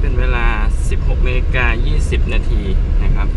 เป็นเวลา 16นาฬิกา20 นาทีนะครับ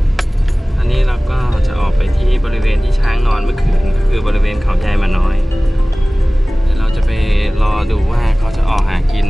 อันนี้เราก็จะออกไปที่บริเวณที่ช้างนอนเมื่อคืนก็คือบริเวณเขาใหญ่มาน้อย เดี๋ยวเราจะไปรอดูว่าเขาจะออกหากิน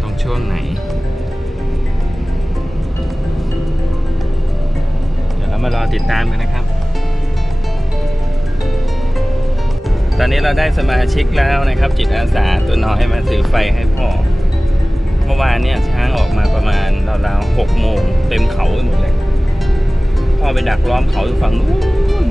ตรงช่วงไหน เดี๋ยวเรามารอติดตามกันนะครับ ตอนนี้เราได้สมาชิกแล้วนะครับ จิตอาสาตัวน้อยมาถือไฟให้พ่อ มื่อวานเนี่ยช้างออกมาประมาณราวๆหกโมงเต็มเขาไปหมดเลยพ่อไปดักล้อมเขาอยู่ฝั่งนู้น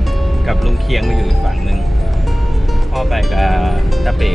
กับลุงเคียงไปอยู่อีกฝั่งหนึ่งพ่อไปกับตาเป๋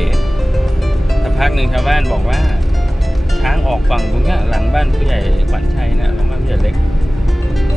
สักพักหนึ่งชาวบ้านบอกว่า ช้างออกฝั่งตรงเนี้ยหลังบ้านผู้ใหญ่ขวัญชัยนี่ยหลังบ้านผู้ใหญ่เล็ก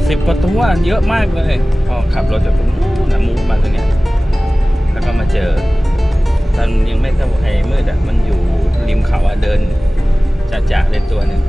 สิบกว่าตัวเยอะมากเลยพ่อขับรถจากตรงนู้นนะมูมาตรงเนี้ยแล้วก็มาเจอตอนยังไม่เท่าไอ้มืดอะมันอยู่ริมเขาอะเดิน จ่าๆเลยตัวหนึ่ง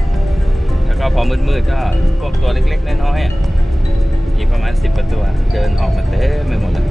แล้วก็พอมืดๆก็พวกตัวเล็ก ๆ น้อยๆอะอีกประมาณสิบกว่าตัวเดินออกมาเต็มไปหมดเลย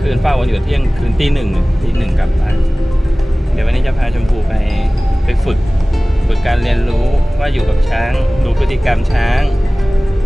คืนเฝ้ากันอยู่เที่ยงคืนตีหนึ่งตีหนึ่งกลับบ้านเดี๋ยววันนี้จะพาชมพูไปไปฝึกฝึกการเรียนรู้ว่าอยู่กับช้างดูพฤติกรรมช้าง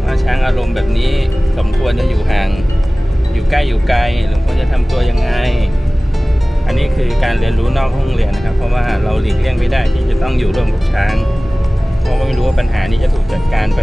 ว่าช้างอารมณ์แบบนี้สมควรจะอยู่ห่าง อยู่ใกล้อยู่ไกลหรือควรจะทำตัวยังไง อันนี้คือการเรียนรู้นอกห้องเรียนนะครับ เพราะว่าเราหลีกเลี่ยงไม่ได้ที่จะต้องอยู่ร่วมกับช้าง เพราะว่าไม่รู้ว่าปัญหานี้จะถูกจัดการไป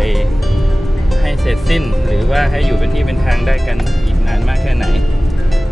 ให้เสร็จสิ้น หรือว่าให้อยู่เป็นที่เป็นทางได้กันอีกนานมากแค่ไหน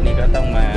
นี่ก็ต้องมา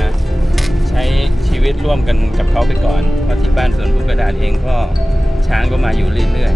ใช้ชีวิตร่วมกันกับเขาไปก่อน เพราะที่บ้านสวนพุกระดาษเองก็ช้างก็มาอยู่เรื่อย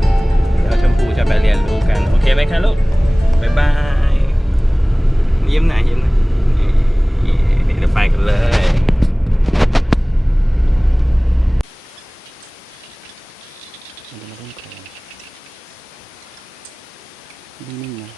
ๆเดี๋ยวชมพูจะไปเรียนรู้กัน โอเคไหมคะลูกบ๊ายบายมหน่อยยิ้มหน่อยเดี๋ยวไปกันเลย มันจะมาเล่นของนิ่งๆนะ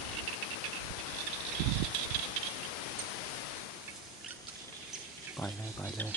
ปล่อยเลยปล่อยเลย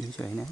อยู่เฉยๆนะ